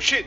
Oh shit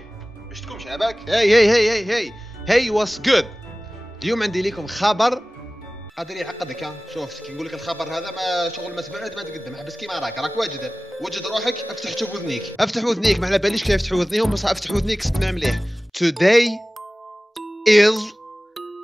إيش تكون شعبك؟ هي هي هي هي هي هي واس جود اليوم عندي لكم خبر. قادر يعقدك ها. شوف كي نقول لك الخبر هذا ما شغل ما سمعت ما تقدم. حبس كيما راك. راك واجد. وجد روحك افتح شوف وذنيك افتح وذنيك ما على باليش كيف افتح وذنيهم بس افتح وذنيك اسمع مليح. Today is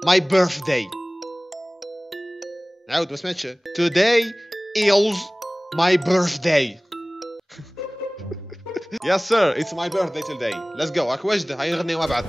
my birthday. عاود ما سمعتش. Today is my birthday. yes sir it's my birthday today let's go راك واجد هاي نغنيو مع بعض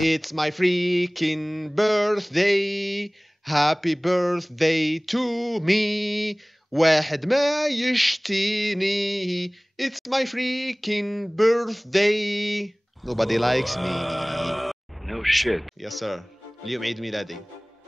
It's my freaking birthday Happy birthday to me واحد ما يشتيني It's my freaking birthday Nobody likes me No shit Yes sir اليوم عيد ميلادي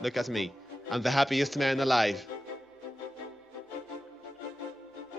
Look at me I'm the happiest man alive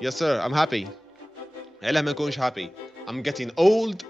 Yes sir I'm happy علاه ما نكونش happy I'm getting old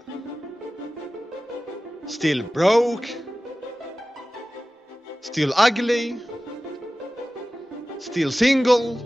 Still broke Still ugly Still single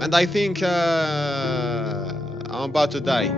And I think uh, I'm about to die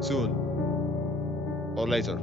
Soon Or later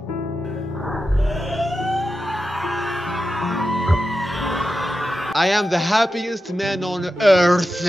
I am the happiest man on earth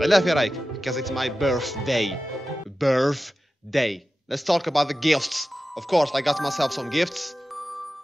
علاه في رايك because it's my birthday birthday let's talk about the gifts of course I got myself some gifts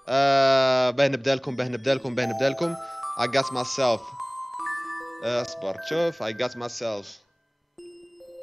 uh, باه نبدا لكم باه نبدا لكم باه نبدا لكم I got myself اصبر شوف I got myself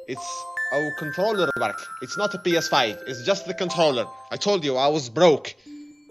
it's our controller برك it's not a PS5 it's just the controller I told you I was broke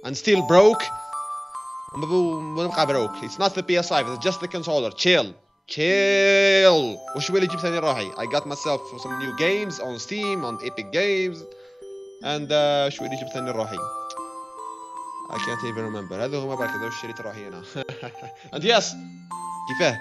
and still broke ونبقى broke it's not the PS5 it's just the controller chill chill وش هو اللي جبت ثاني روحي I got myself some new games on Steam on Epic Games and uh, شو اللي جبت ثاني روحي I can't even remember هذا هو ما بعرف هذا وش شريت روحي انا and yes كيفاه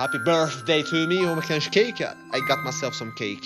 happy birthday to me هو ما كانش كيك I got myself some cake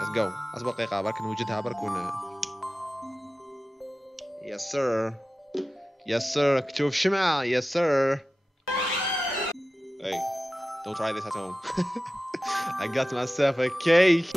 let's go اصبر دقيقة برك نوجدها برك ون yes sir yes sir تشوف شمعة yes sir hey Don't try this at home. I got myself a cake.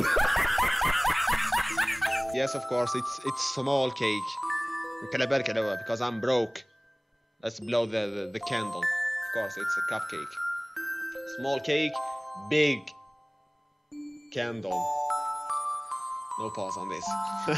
yes, of course, it's it's small cake. Because I'm broke. Let's blow the, the, the candle. Of course, it's a cupcake. Small cake, big candle. No pause on this.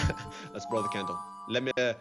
let's blow the candle. Let me. Uh,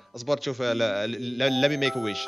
let, uh, let me make a wish.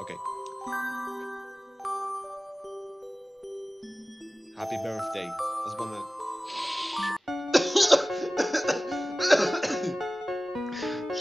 Okay. Happy birthday. اصبر من...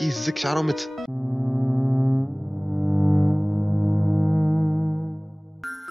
يزك شعره مت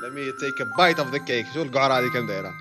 Let me take a bite of the cake. شو القعرة هذه كم دايرة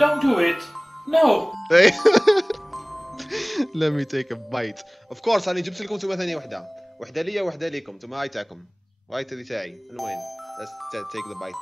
Don't do it. No. Let me take a bite. Of course أنا جبت لكم أنتم ثانية وحدة وحدة ليا وحدة ليكم. أنتم هاي تاعكم وهاي تدي تاعي المهم let's ta- take the bite.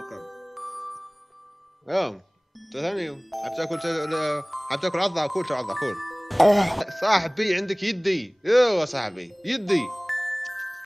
Okay. آه انت ثاني حاب تاكل تا- حاب تاكل عضة كل شو عضة كل صاحبي عندك يدي. ايوا صاحبي يدي.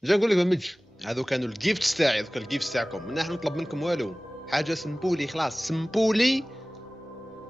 جا نقول لك مج هذو كانوا الجيفتس تاعي هذوك الجيفتس تاعكم. من نحن نطلب منكم والو. حاجة سمبولي خلاص. سمبولي؟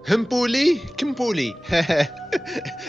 همبولي؟ كمبولي.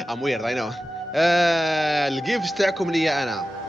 Weird I know. آه ال gifts تاعكم ليا أنا.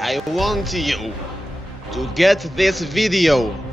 I want you to get this video.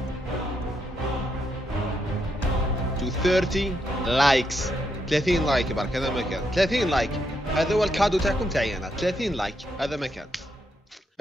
30 likes. 30 like برك هذا مكان 30 like هذا هو ال cadeau تاعكم تاعي أنا. 30 like هذا مكان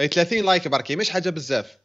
أي 30 like بركي مش حاجة بزاف.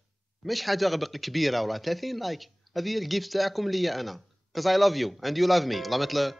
مش حاجة كبيرة ولا. 30 like هذه هي ال gift تاعكم ليا أنا. Because I love you and you love me. والله ما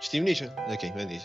تشتيونيش okay ما عنديش.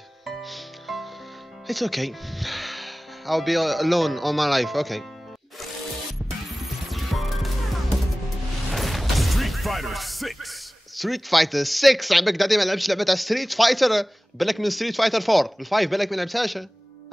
It's okay. I'll be alone all my life. okay Street Fighter 6. Street Fighter 6 عم بك دادي ما لعبتش لعبه Street Fighter بالك من Street Fighter 4 ال five بالك ما لعبتهاش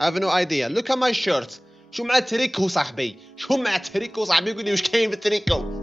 I have no idea. Look at my shirt. شو مع تريكو صاحبي شو مع تريكو صاحبي يقول لي وش كاين بالتريكو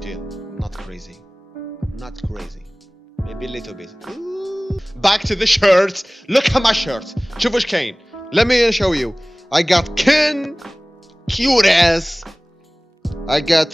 Dude, I'm not crazy. I'm not crazy. Maybe a little bit. Back to the shirt. Look at my shirt. شوف وش كاين let me show you. I got Ken cute ass I got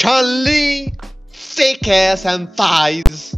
Chun-Li, thick ass and thighs.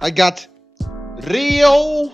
I got Rio,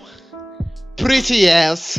pretty ass,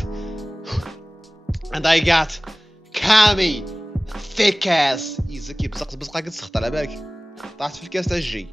and I got Kami, thick ass. يزكي بزق بزقة قد سخط على بالك طاحت في الكاس تاع الجي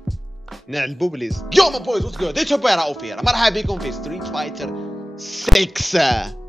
نعلبو بليز يو ما بويز واتس جود اتس بيرا اوفيرا مرحبا بكم في ستريت فايتر 6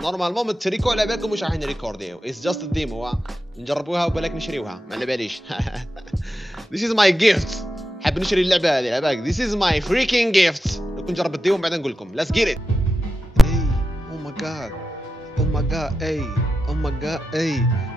نورمالمون التريكو على بالكم مش راح نريكورديو اتس جاست ديمو نجربوها وبالك نشريوها. ما على باليش This is my gift. حاب نشري اللعبة هذه على بالك This is my freaking gift. لو كنت جرب الديمو بعدين نقول لكم. Let's get it. Hey oh my god. Oh my god. Hey Oh my god. Hey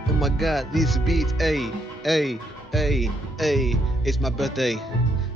Oh my god. This beat. Hey hey hey hey. It's my birthday.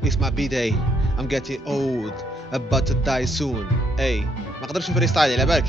It's my b-day. I'm getting old About to die soon hey ما قدرتش نفري ستايل على بالك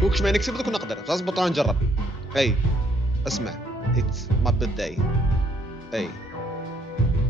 كوكش ما نكسب كنا نقدر غصب نجرب hey اسمع It's my birthday hey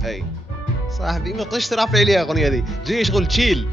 hey صاحبي ما تقدرش ترافع عليها الاغنيه دي جاي شغل تشيل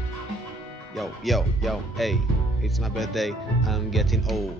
يو يو يو hey it's my birthday I'm getting old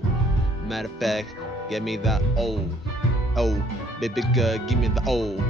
matter of fact give me that old oh baby girl give me the old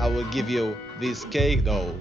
I will give you this cake though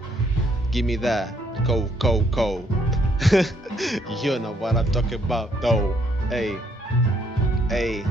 give me that. Co co co you know what I'm talking about though. Hey hey.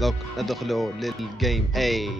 دوك ندخلوا لل game اي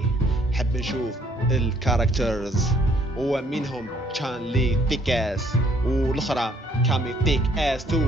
حب نشوف ال characters ومنهم Chun-Li thick ass والأخرى Cammy thick ass too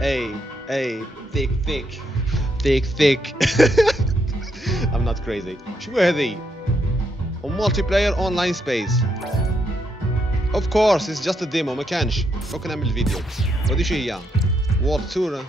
اي اي thick thick thick thick I'm not crazy. شو هذي؟ multiplayer online space Course it's just a demo ما كانش. فوق نعمل الفيديو. ودي شو هي. World Tour.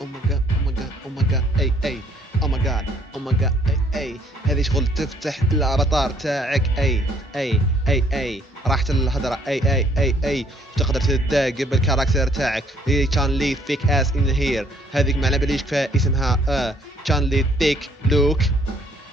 Oh my god oh my god oh my god اي اي Oh my god oh my god اي اي هذه شغل تفتح الأفاتار تاعك. اي اي اي اي راحت الهضرة اي اي اي اي تقدر تداق بال character تاعك. هي Chun-Li thick ass in here هذيك ما على باليش كفايه اسمها. آه Chun-Li thick look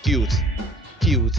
cute cute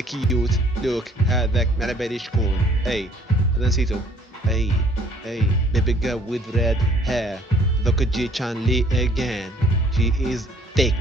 cute look هذاك ما على بالي شكون اي هذا نسيته اي اي baby girl with red hair look at G Chun-Li again she is thick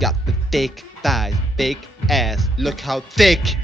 got the thick thighs thick ass look how thick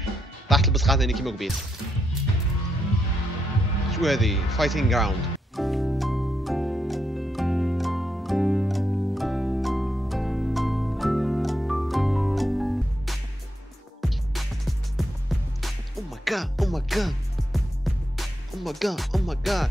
طاحت البصقة ثاني كيما قبيل شو هذي fighting ground god, oh my god, oh my god, oh my god,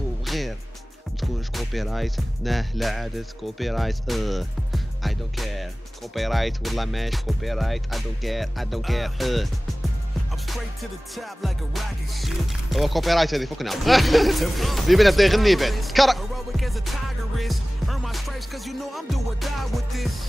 وغير ما تكونش copyright نه لا عادت copyright آه I don't care copyright والله ماشي copyright I don't care I don't care آه هو copyright هذه فكنا baby نبدا يغني بعد كرا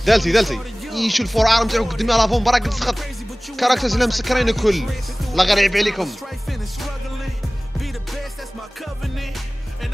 دلتي دلتي يشو الفور ارم تاعو قدامي على فون برا قد سخط كاركترز اللي مسكرين الكل الله غير يعيب عليكم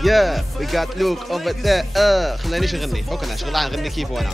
يا وي جات لوك اوفر ذا آه خلانيش نغني فوقنا شغل نغني كيف وأنا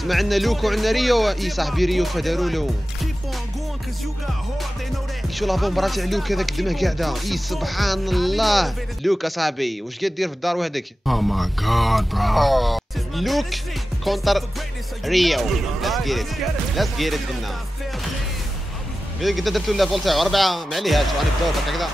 سمع عندنا لوك وعندنا ريو اي صاحبي ريو فداروا له. شو لافون برا تاع لوك هذاك قدامه قاعدة؟ إي سبحان الله. لوك أصاحبي واش قاعد دير في الدار وحدك؟ Oh my god, bro. Luke contre Ryu. let's get let's get قلنا. قد درتوا ال level تاعو اربعه ما عليهاش وأنا بدور هكذا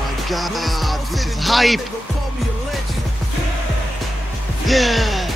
my god this is hype Yeah!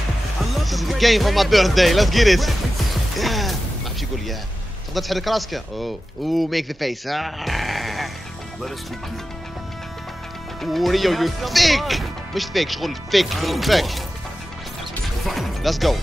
This is the game for my birthday. Let's get it. Yeah! ما عرفش يقول يا تقدر تحرك راسك؟ أوه. make the face. و Ryu you thick مش thick شغل thick بالفك let's go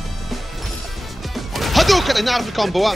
Hadouken نعرف ال combo ها.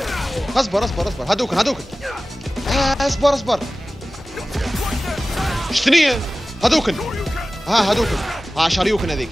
اصبر اصبر اصبر. Hadouken آه اصبر اصبر. شتنية Hadouken. ها Hadouken. ها Shoryuken هذيك.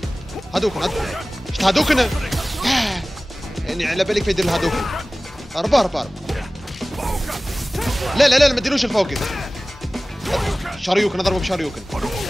Hadouken Hadouken. شت Hadouken؟ آه. يعني على بالك في يدير ال Hadouken أربع أربع لا لا لا ما تديروش ال focus Shoryuken اضربه ب Shoryuken.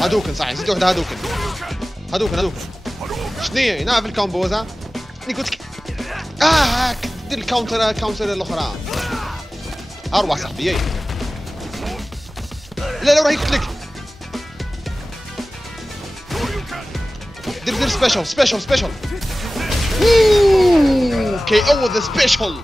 Hadouken صحيح. نسيت واحدة Hadouken Hadouken Hadouken شنية نعرف ال combos ها اني قلت آه هاك. دير ال counter counter الأخرى. أروح صاحبي ياي. لا لا راهي قلت لك. دير دير special special special KO the special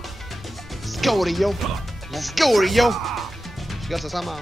go Ryu. إيش قال سامع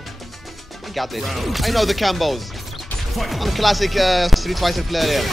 I got this. I know the combos. I'm classic uh, Street Fighter player.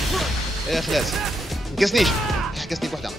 إيه خلاص. نقصنيش قصني بوحدة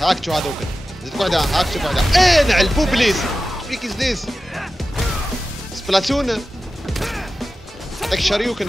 هاك شو هذوك زدت وحدة هاك شو وحدة إيه نعل بو بليس is this Splatoon عندك Shoryuken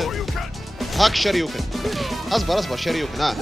هاك Shoryuken اصبر اصبر Shoryuken ها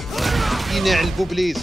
ينعل بو بليس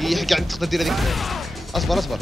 إيه قاعد تقدر دير هذيك اصبر اصبر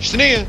شتنية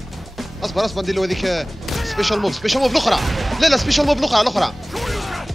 اصبر اصبر ندير له هذيك special move special move الاخرى لا لا special move الاخرى الاخرى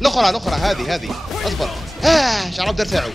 الاخرى الاخرى هذه هذه اصبر آه شعر بدر تاعو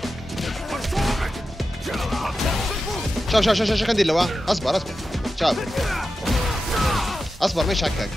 شوف شوف شوف شوف له ها. اصبر اصبر. شوف اصبر مش هكاك.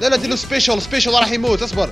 لا لا دير special special راح يموت. اصبر.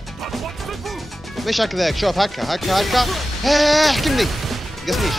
مش هكذاك. شوف هكا هكا هكا. احكمني قصنيش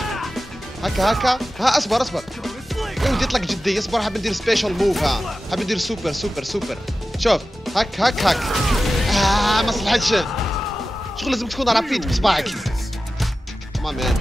هكا هكا. ها اصبر اصبر. يا ودي اطلق جدي. اصبر حاب ندير special move ها. حاب ندير super super super شوف. هك هك هك آه ما صلحتش. شغل لازم تكون rapide بصباعك come on man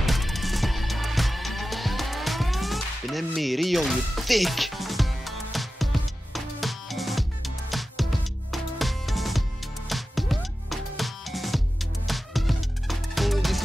بنمي Ryu yo thick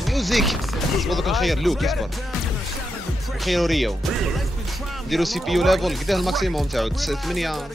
music اصبر دوك نخير لوك اصبر نخيرو Ryu نديرو CPU level قداه ال maximum تاعو؟ 8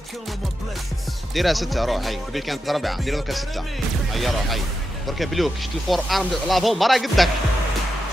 ديرها 6 روح هاي قبل كانت ربعة. ديرها دوكا 6 هيا روح هاي دركا بلوك شفت ال forearm l'avant-bras قدك.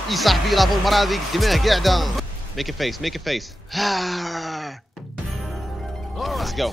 إي صاحبي l'avant-bras هذيك الدماغ قاعدة. make face make face Let's go.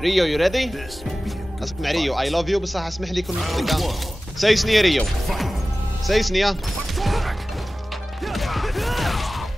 Ryu you ready؟ أسمع Ryu I love you بصح أسمح لي كل سايسني يا Ryu. سايسني يا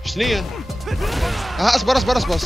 شنية؟ ها اصبر اصبر اصبر.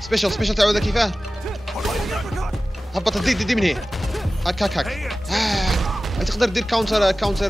special special تاعو ذا كيفاه؟ هبط دي, دي من هنا. هاك هاك هاك. تقدر دير counter counter.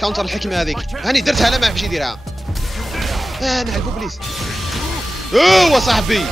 كاونتر الحكمة هذيك. هاني درتها لا ما باش يديرها. آه نعلبو بليز أوه صاحبي.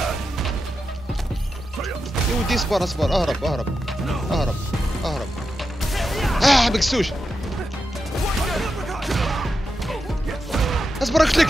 يا ودي اصبر اصبر أهرب أهرب. أهرب أهرب. آه بكسوش أصبر قلت لك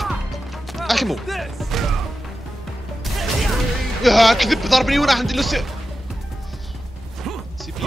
احمو يا كذب ضربني وراح ندير له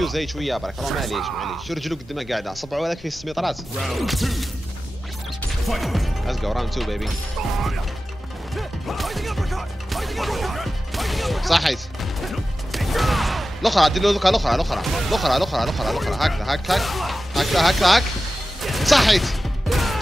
C CPU زايد شوية برك راه معليش معليش. شو رجلو قدامه قاعدة؟ صبعوا لك في السميطرات Let's go round 2 baby. صحيت. الاخرى دير له ذوك الاخرى الاخرى الاخرى الاخرى الاخرى الاخرى هكذا هكذا هكذا هكذا هك صحيت.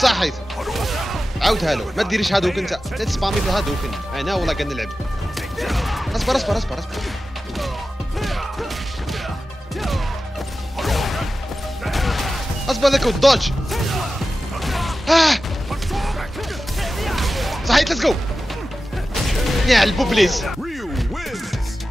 صحيت. عاودها له ما ديريش هادوك انت. لا تسبامي في هادوك أنا والله قاعد نلعب. أصبر أصبر أصبر أصبر. اصبر ذاك ال dodge. آه. صحيت let's go يا البوبليس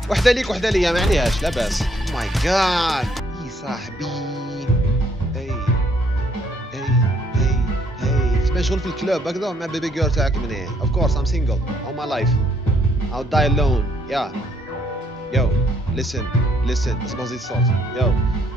وحدة ليك وحدة ليا ما عليهاش لا بأس. my god إي صاحبي. إي. إي إي إي. شغل في ال club هكذا. مع baby girl تاعك من هنا of course I'm single all my life. I'll die alone. Yeah. Yo listen listen اسمع زيد الصوت yo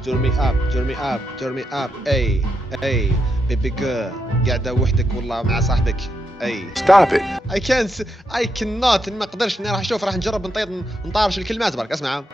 turn me up turn me up turn me up ay ay baby girl قاعدة وحدك والله مع صاحبك أي. Stop it. I can't I cannot ما أقدرش إني راح أشوف راح نجرب نطير نطارش الكلمات برك أسمع.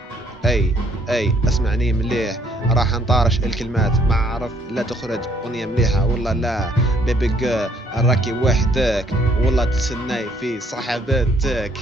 أي أي أسمعني مليح. راح نطارش الكلمات. ما أعرف لا تخرج أغنية مليحة. والله لا بيبي راكي وحدك. والله تسناي في صاحبتك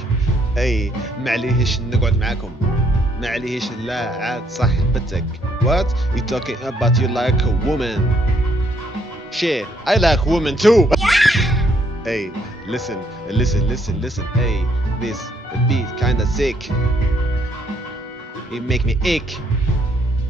أي ما عليهش نقعد معاكم. ما عليهش لا عاد صاحبتك. What? You talking about you like a woman. Shit I like women too. Hey, listen, listen, listen, listen. Hey, this beat kinda sick. It make me ick,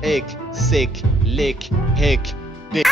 ick, sick, lick, hick, dick.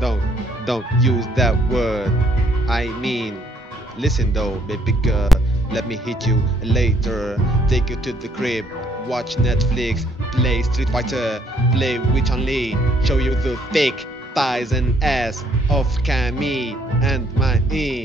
Don't, don't use that word. I mean, listen though, baby girl. Let me hit you later. Take you to the crib. Watch Netflix. Play Street Fighter. Play Witch Chun Li. Show you the thick thighs and ass of Camille and my E.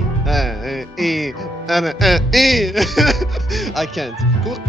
E. uh, E. I can't.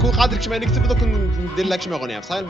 كون قادر كما نكتب دوك ندير لك شي أغنية بصح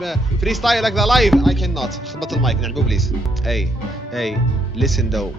freestyle the live I cannot. خبط المايك نلعبو بليز. Hey, hey, listen though.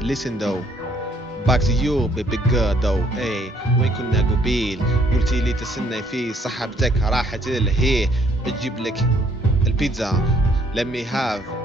Listen though. back to you baby girl ay وين كنا قبيل قلتي لي تستنى في صاحبتك راحت الهي بتجيب لك البيتزا let me have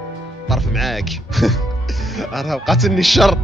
طرف معاك. ارهب قاتلني الشر.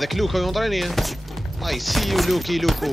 ذاك لوكو ينطريني اي سي يو لوكي لوكو.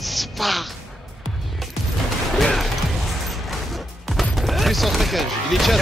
سبا كانش. جليتشات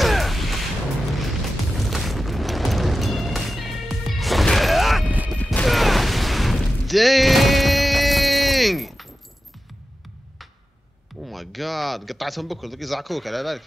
ماي جاد قطعتهم بكل ذوك يزعكوك على بالك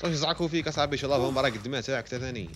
طيب يزعكوا فيك اصاحبي ان شاء الله هم راك الدماء تاعك ثاني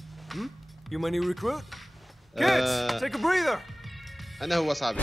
You my new recruit? Kids, Uh, take a breather. انا هو صاحبي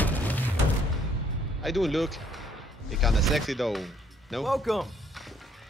I don't look he kinda sexy though no Welcome.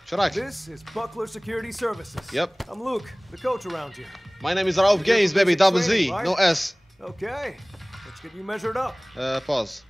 شو رايك This is Buckler Security Services. Yep. I'm Luke, the coach around here. my name is Raouf Games baby double Z no S Okay, let's get you measured up. uh, pause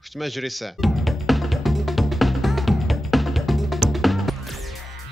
واش تمجري الساعة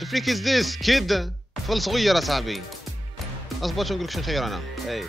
Freak is this kid طفل صغير أصاحبي. اصبر شو نقولك شو نخير أنا؟ إي.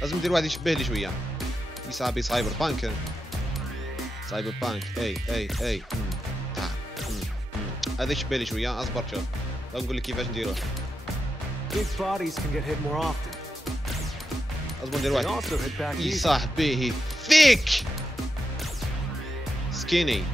لازم ندير واحد يشبه لي شوية. يصاحبي Cyberpunk. Cyberpunk. إي إي إي. هذا يشبه لي شوية. أصبر شوف نقول لك كيفاش نديروه. أصبر ندير واحد. Also hit back ay easy. صاحبي he thick skinny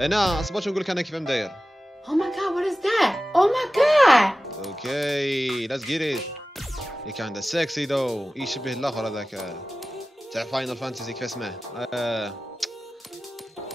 أنا أصبر شو نقول لك أنا كيف مداير. Oh my god, what is that? Oh my god! okay let's get it he kinda sexy though يشبه الآخر هذاك. تاع Final Fantasy كيف اسمه؟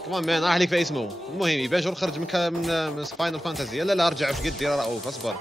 come on man راح لي في اسمه. المهم يبان شغل خرج من من من Final Fantasy لا لا أرجع في قد دير رؤوف أصبر.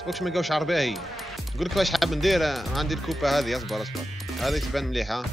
سبوكش ما نلقاو شعر باهي نقول لك واش حاب ندير عندي ال coupe هذه أصبر أصبر. هذه تبان مليحة.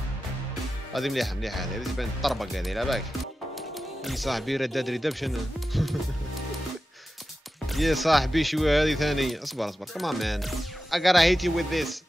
هذه مليحة مليحة هذه تبان طربق هذه لا باك. يا صاحبي Red Dead Redemption يا صاحبي شوية هذه ثاني اصبر اصبر. come on man I gotta hit you with this.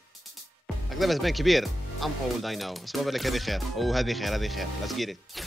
هكذا بس بان كبير. I'm old I know. ما بالك هذه خير. أو هذه خير هذه خير. Let's get it.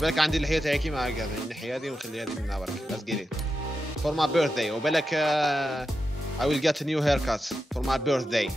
بالك عندي اللحيه تاعي كيما هكذا الناحية هذه ونخلي هذه من برك let's get it. For my birthday. وبالك uh, I will get a new haircut for my birthday.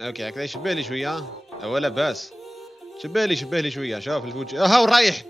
OK هكذا يشبه لي شوية. ولا باس شبه لي شبه لي شوية. شوف الوجه هاو رايح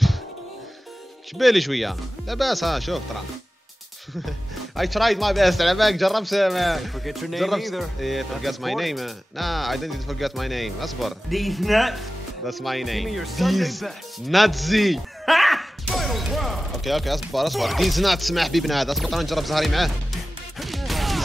شبه لي شوية. لا باس ها شوف ترى. I tried my best. على بالك جربت ما Forget your name جربت either. إيه That's forget my name. nah I didn't forget my name. اصبر. These nuts. that's my name. These. ناتزي أوكي أوكي اصبر اصبر. ديز نات سمع حبيبنا هذا. اصبر أنا نجرب زهري معاه.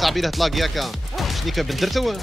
صعب له تلاقي ياك. شنيك بندرتو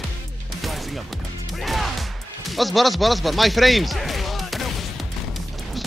اصبر اصبر اصبر. ماي فريمز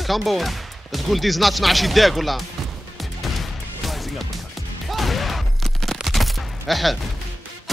كامبو تقول ديز نات مع شي داك ولا؟ احا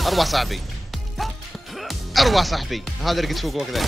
أروح صاحبي. أروح صاحبي. هذا رقد فوق وكذا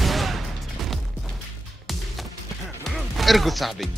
ارقد صاحبي.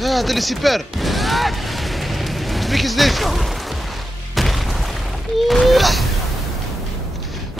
هذا اللي سيبر. فريك از ذيس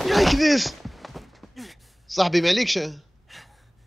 لايك ذيس صاحبي معليكش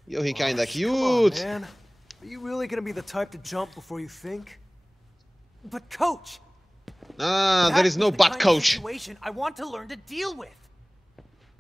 يو هي كايندا كيوت man. Are you really gonna be the type to jump before you think? But coach, Ah, there is That no the bad kind of coach. Situation I want to learn to deal with.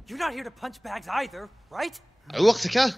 You're not here to punch bags either, right? عوقتك ها؟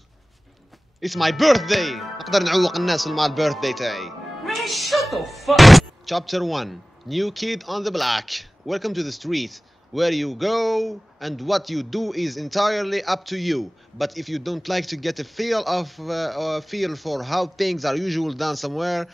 It's my birthday نقدر نعوق الناس مع البيرثداي تاعي Man, shut the fuck Chapter 1 New Kid on the Block Welcome to the street Where you go and what you do is entirely up to you. But if you don't like to get a feel of uh, or feel for how things are usually done somewhere,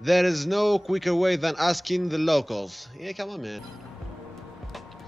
there is no quicker way than asking the locals. Yeah, come on, man.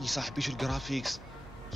يا صاحبي شو ال graphics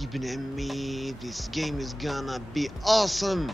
يا ابن عمي this game is gonna be awesome.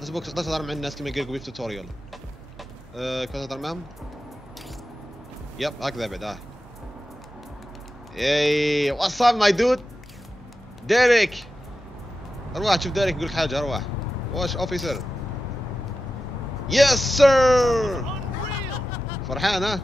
حسبوك تقدر تهضر مع الناس كما قالوا في ال tutorial أه كنت تهضر معهم yep هكذا بعد آه ey what's up my dude ديريك ارواح شوف ديريك يقول لك حاجة ارواح واش officer yes sir فرحان ها؟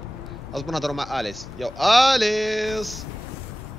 اصبر نهضروا مع آليس. yo آليس.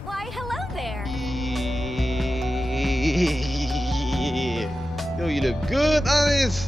Why, hello there. Yo, you look good, Alice.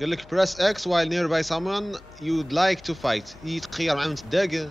قال لك press X while nearby someone you'd like to fight. يتخير معاهم تداق.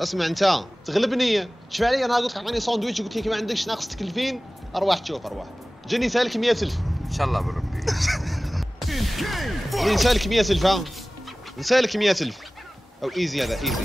اسمع انت. تغلبني. شوف علي أنا قلت لك أعطيني ساندويتش وقلت لك ما عندكش ناقص تكلفين. أرواح تشوف أرواح. جني سألك 100000 إن شاء الله بربي. جني نسالك 100000 ها؟ نسالك 100000 oh easy هذا easy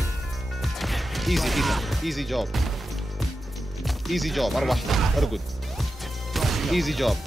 easy easy easy job easy job أرواح أرقد. easy job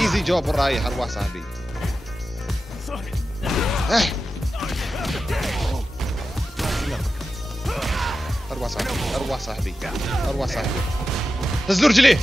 easy job رايح أرواح صاحبي. آه أرواح صاحبي أرواح صاحبي أرواح صاحبي. هز رجليه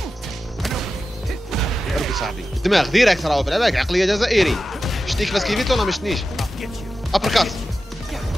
ارقد صاحبي. الدماغ ديريكت راهو في بالك عقلية جزائري. شتيك بس كيفيت ولا ما شتنيش؟ أبركات.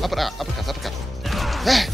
ابر آه أبركات أبركات. آه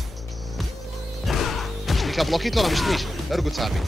شتيك بلوكيت ولا ما شتنيش؟ ارقد صاحبي.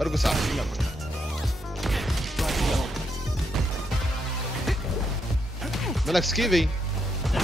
ارقد صاحبي. ملك سكيفي.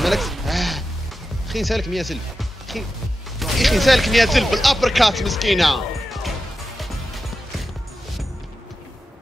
ملك آه. أخي نسالك 100 سلف. أخي أخي نسالك 100 سلف بال uppercut مسكينة.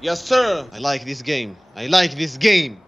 Yes sir. I like this game. I like this game.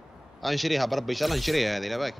انشريها بربي إن شاء الله نشريها هذه لا باك.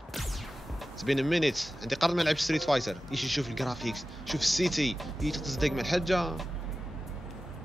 It's been a minute. عندي ما لعب ستريت فايتر إيش نشوف ال graphics شوف ال city هي تصدق مع الحجة؟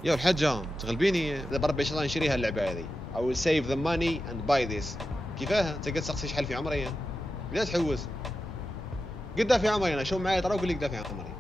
يا الحجة. تغلبيني. بربي إن شاء الله نشريها اللعبة هذه. I will save the money and buy this. كيفاها أنت قد تسقسي شحال في عمري. لا تحوس. قدها في عمري. أنا شوف معي ترى وقول لي قدها في عمري.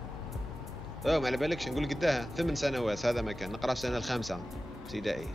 آه ما على بالكش نقول قداها ثمان سنوات هذا مكان. نقرأ في السنة الخامسة. ابتدائي.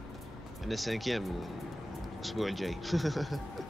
عندنا ال cinquième الأسبوع الجاي.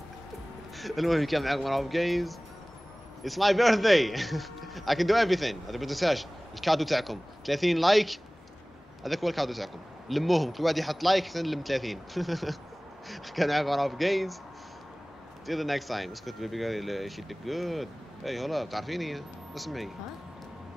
المهم كان معكم راوف جيمز It's my birthday. I can do everything. هذا ما تنساش ال cadeau تاعكم. 30 like هذاك هو الكادو تاعكم. لموهم. كل واحد يحط لايك نلم 30 كان معكم راوف جيمز Till the next time. اسكت بيبي جاري شي لك جود إي هلا تعرفيني اسمعي.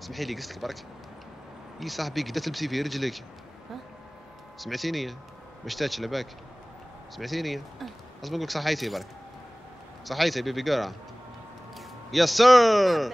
اسمحي لي قصتك برك يي صاحبي قد تلبسي في رجلك. سمعتيني؟ مشتاش لباك. سمعتيني؟ اصبر نقول لك صحيتي برك صحيتي بيبي جارا يس سير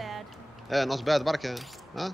إيه نوت باد برك ها؟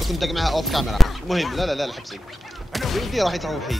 كنت ندق معها اوف كاميرا المهم لا لا لا حبسي ودي راح تروحي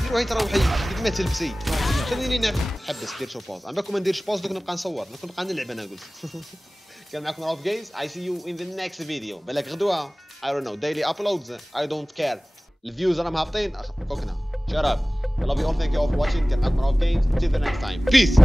دير روحي تروحي قد ما تلبسي. خليني نعرف. حبس دير شو بوز عم بالكم ما نديرش بوز دوك نبقى نصور. دوك نبقى نلعب أنا قلت. كان معكم راوف جيمز I see you in the next video بالك غدوة I don't know daily uploads I don't care الفيوز راهم هابطين فكنا shut up I love you all thank you all for watching كان معكم راوف جيمز till the next time peace